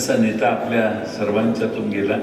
असा नेता आपल्या सर्वांच्यातून गेला.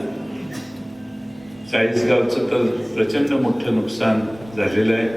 चाळीसगावचं तर प्रचंड मोठं नुकसान झालेलं आहे.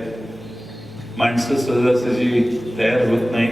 माणसं सहजासहजी तयार होत नाही.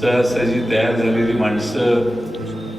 सहजासहजी तयार झालेली माणसं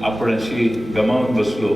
आपण अशी गमावून बसलो.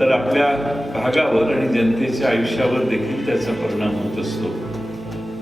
तर आपल्या भागावर आणि जनतेच्या आयुष्यावर देखील त्याचा परिणाम होत असतो.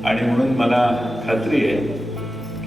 आणि म्हणून मला खात्री आहे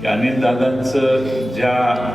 की अनिल दादांचं ज्या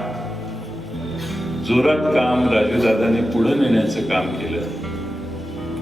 जोरात काम राजूदादांनी पुढे नेण्याचं काम केलं.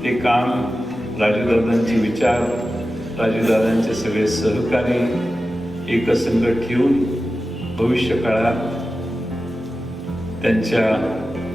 ते काम राजूदादांचे विचार राजूदादांचे सगळे सहकारी एकसंघ ठेवून भविष्य काळात त्यांच्या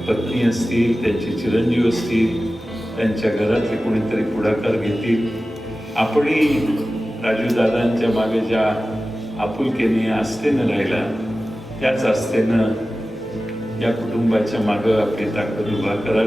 पत्नी असतील त्यांचे चिरंजीव असतील त्यांच्या घरातले कोणीतरी पुढाकार घेतील. आपणही राजूदादांच्या मागे ज्या आपुलकीने आस्थेनं राहिला त्याच आस्थेनं या कुटुंबाच्या मागं आपली ताकद उभा करा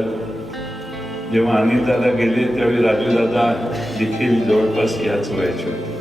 जेव्हा अनिल दादा गेले त्यावेळी राजूदादा देखील जवळपास याच वयाचे होते.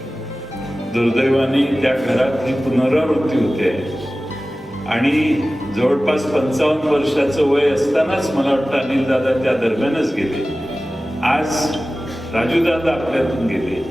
दुर्दैवाने त्या घरात ही पुनरावृत्ती होते आणि जवळपास पंचावन्न वर्षाचं वय असतानाच मला वाटतं अनिल दादा त्या दरम्यानच गेले. आज राजूदादा आपल्यातून गेले.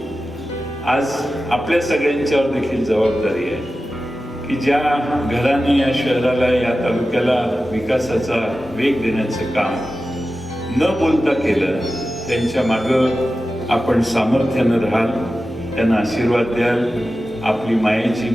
आज आपल्या सगळ्यांच्यावर देखील जबाबदारी आहे. की ज्या घराने या शहराला या तालुक्याला विकासाचा वेग देण्याचं काम न बोलता केलं त्यांच्या मागं आपण सामर्थ्यानं राहाल त्यांना आशीर्वाद द्याल. आपली मायेची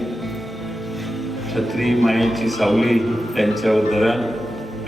छत्री मायेची सावली त्यांच्यावर धरा.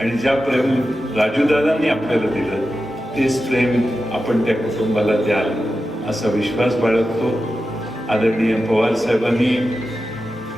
आणि ज्या प्रेम राजूदादांनी आपल्याला दिलं तेच प्रेम आपण त्या कुटुंबाला द्याल असा विश्वास बाळगतो. आदरणीय पवार साहेबांनी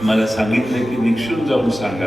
मला सांगितलं की निक्षून जाऊन सांगा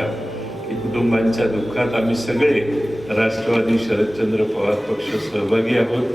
की कुटुंबांच्या दुःखात आम्ही सगळे राष्ट्रवादी शरदचंद्र पवार पक्ष सहभागी आहोत.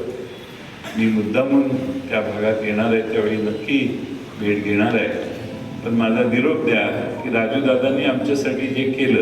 मी मुद्दामून त्या भागात येणार आहे त्यावेळी नक्की भेट घेणार आहे. पण माझा निरोप द्या की राजूदादांनी आमच्यासाठी जे केलं.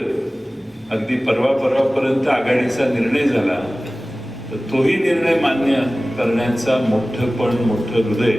अगदी परवा परवापर्यंत आघाडीचा निर्णय झाला. तर तोही निर्णय मान्य करण्याचा मोठं पण मोठं हृदय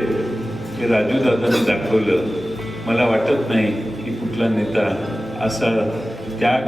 हे राजूदादांनी दाखवलं. मला वाटत नाही कुठला नेता असा त्याग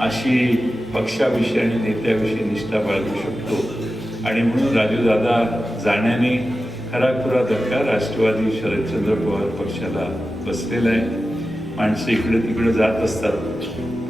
अशी पक्षाविषयी आणि नेत्याविषयी निष्ठा बाळगू शकतो. आणि म्हणून राजूदादा जाण्याने खराखुरा धक्का राष्ट्रवादी शरदचंद्र पवार पक्षाला बसलेला आहे. माणसं इकडे तिकडे जात असतात.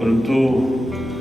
परंतु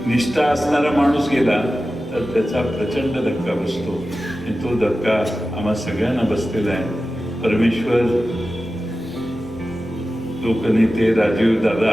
निष्ठा असणारा माणूस गेला तर त्याचा प्रचंड धक्का बसतो. आणि तो धक्का आम्हा सगळ्यांना बसलेला आहे. परमेश्वर लोकनेते राजीव दादा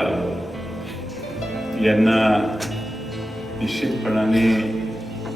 यांना निश्चितपणाने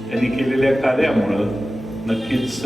त्यांनी केलेल्या कार्यामुळं नक्कीच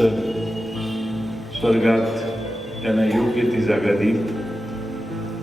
स्वर्गात त्यांना योग्य ती जागा देईल.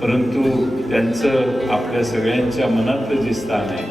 परंतु त्यांचं आपल्या सगळ्यांच्या मनातलं जे स्थान आहे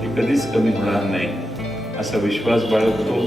ते कधीच कमी होणार नाही असा विश्वास बाळगतो.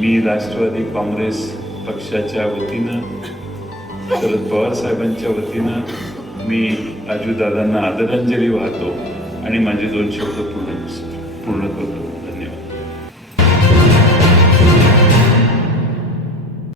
मी राष्ट्रवादी काँग्रेस पक्षाच्या वतीनं शरद पवार साहेबांच्या वतीनं मी राजूदादांना आदरांजली वाहतो आणि माझे दोन शब्द पूर्ण पूर्ण करतो.